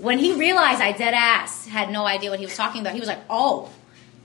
when he realized I dead ass had no idea what he was talking about, he was like, "Oh."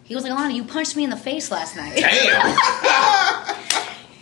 He was like, "Alana, you punched me in the face last night." Damn.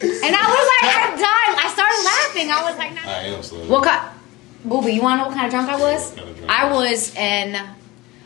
And I was like, I died. I started laughing. I was like, nah. I am slow. What kind? Boobie, you want to know what kind of drunk I was? What kind of drunk? I was an.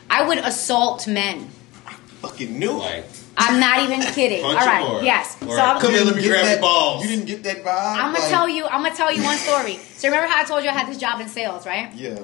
I would assault men. I fucking knew. like, I'm not even kidding. All Punch him or- yes. or so I'm, come here, let me grab that- your balls. You didn't get that vibe. I'm gonna Like, tell you. I'm gonna tell you one story. So remember how I told you I had this job in sales, right? Yeah.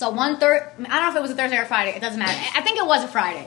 So one third. I don't know if it was a Thursday or Friday. It doesn't matter. I think it was a Friday.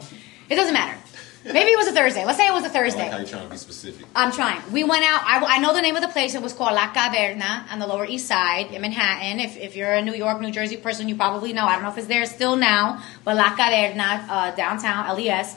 It doesn't matter. Maybe it was a Thursday. Let's say it was a Thursday. like how you trying to be specific. I'm trying. We went out. I, I know the name of the place. It was called La Caverna on the Lower East Side in Manhattan. If, if you're a New York, New Jersey person, you probably know. I don't know if it's there still now, but La Caverna, uh, downtown, LES.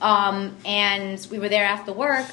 Um, and we were there after work,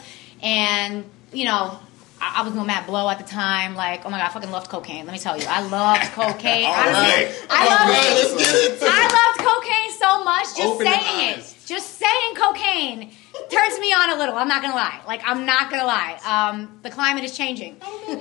and you know. I I was doing Matt Blow at the time. Like, oh my god, I fucking loved cocaine. Let me tell you, I loved cocaine. Honestly, right. I loved man, let's get into it. I loved cocaine so much. Just Open saying it, just saying cocaine turns me on a little. I'm not gonna lie. Like I'm not gonna lie. Um, the climate is changing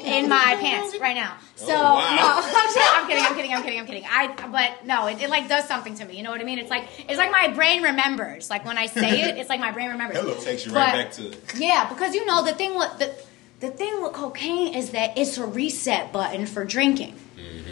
in my pants right now. So Oh, wow. no, I'm, kidding. I'm kidding. I'm kidding. I'm kidding. I but no, it, it like does something to me. You know what I mean? It's like it's like my brain remembers. Like when I say it, it's like my brain remembers. Hello. Takes you right back to it. Yeah, because you know the thing the the thing with cocaine is that it's a reset button for drinking.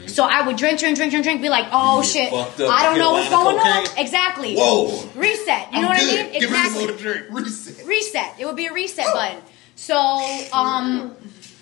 So I would drink, drink, drink, drink, drink, be like, oh You shit, I don't know what's going on. Exactly. Whoa. Reset. You know I'm what good. I mean? Give Exactly. drink. Reset. Reset. It would be a reset button. So, um,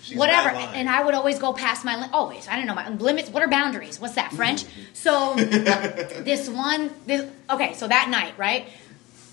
She's whatever. And I would always go past my li- always. I don't know my limits. What are boundaries? What's that French? So this one, this okay. So that night, right?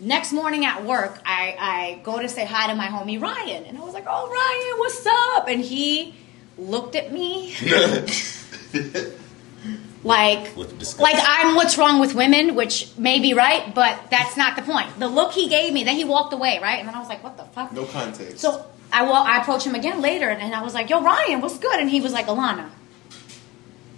Next morning at work, I I go to say hi to my homie Ryan, and I was like, "Oh Ryan, what's up?" And he looked at me like like I'm what's wrong with women, which may be right, but that's not the point. The look he gave me, then he walked away, right? And then I was like, what the fuck? No context. So I well, I approached him again later, and, and I was like, "Yo, Ryan, what's good?" And he was like, "Alana,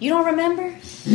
you don't remember?" I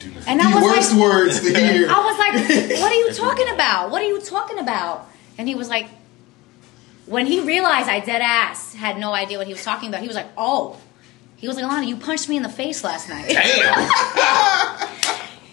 do not. And I the was worst like, words to hear. I was like, "What are you talking about? What are you talking about?" And he was like, when he realized I dead ass had no idea what he was talking about, he was like, "Oh." He was like, Alana, you punched me in the face last night. Damn.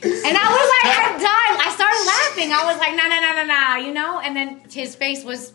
And I was like, I died. I started laughing. I was like, nah, nah, nah, nah, nah, you know? And then his face was,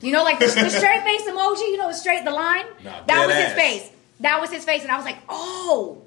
you know, like the, the straight face emoji, you know, the straight, the line? Nah, that dead was his ass. face. That was his face. And I was like, oh,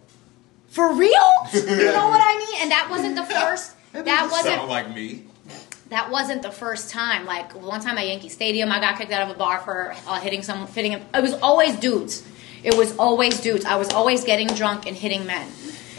for real? You know what I mean? And that wasn't the first, that wasn't, Sound like me. that wasn't the first time. Like one time at Yankee Stadium, I got kicked out of a bar for uh, hitting someone, hitting him. It was always dudes. It was always dudes. I was always getting drunk and hitting men.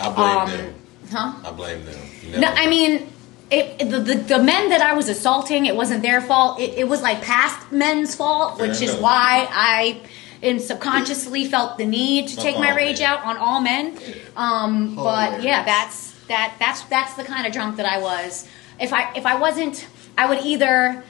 I blame Um, them. Huh? I blame them. No, I mean, it, the, the the men that I was assaulting, it wasn't their fault. It, it was like past men's fault, which is why I, in subconsciously felt the need to take my rage out on all men. Um, but yeah, that's that that's that's the kind of drunk that I was. If I if I wasn't, I would either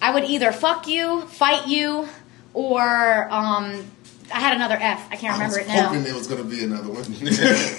I would either fuck you, fight you, or um, I had another F. I can't I was remember it now. hoping there was gonna be another one.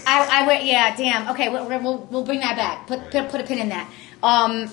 I, I went, yeah, damn. Okay, we'll, we'll, we'll bring that back. Put, put, put a pin in that. Um,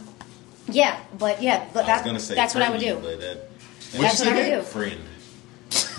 yeah, but yeah, but that, that's what I would do. that- That's what I would do. Friend.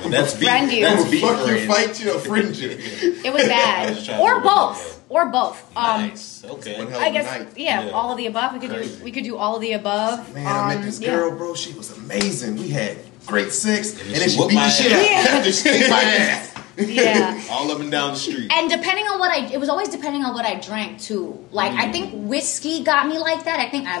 But that's beef. Friend you. That's beef Fuck you, fight you, or friend you. It was bad, was trying to or both, or both. Um, Nice. Okay. I guess, yeah, Yeah. all of the above. We could Crazy. do, we could do all of the above. Man, I met Um, this yeah. girl, bro. She was amazing. We had great sex, and, then then she she whooped beat my the shit out. Yeah, just kicked my ass. Yeah. All up and down the street. And depending on what I, it was always depending on what I drank too. Like I think whiskey got me like that. I think I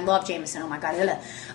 love Jameson. Oh my god,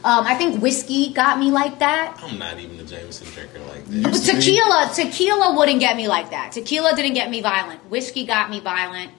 um, I think whiskey got me like that. I'm not even a Jameson drinker like You that. used to be. Tequila, tequila wouldn't get me like that. Tequila didn't get me violent. Whiskey got me violent,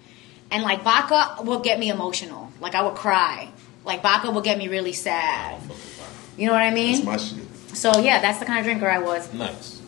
and like vodka will get me emotional. Like I would cry. Like vodka will get me really sad. You know what I That's mean? my shit. So yeah, that's the kind of drinker I was. Nice.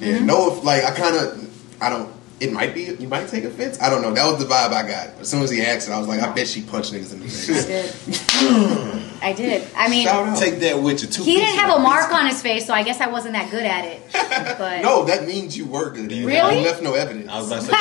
Yeah, Mm-hmm. no, like I kind of, I don't. It might be. You might take offense. I don't know. That was the vibe I got. As soon as he asked it, I was like, I bet she punched niggas in the I face. did. I did. I mean, Shout out. Take that with you. Two he didn't have a mark on his face, so I guess I wasn't that good at it. But No, that means you were good. You, Really? You left no evidence. I was about to say,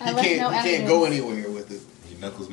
I you left can't. no you can't evidence. go anywhere with it. your knuckles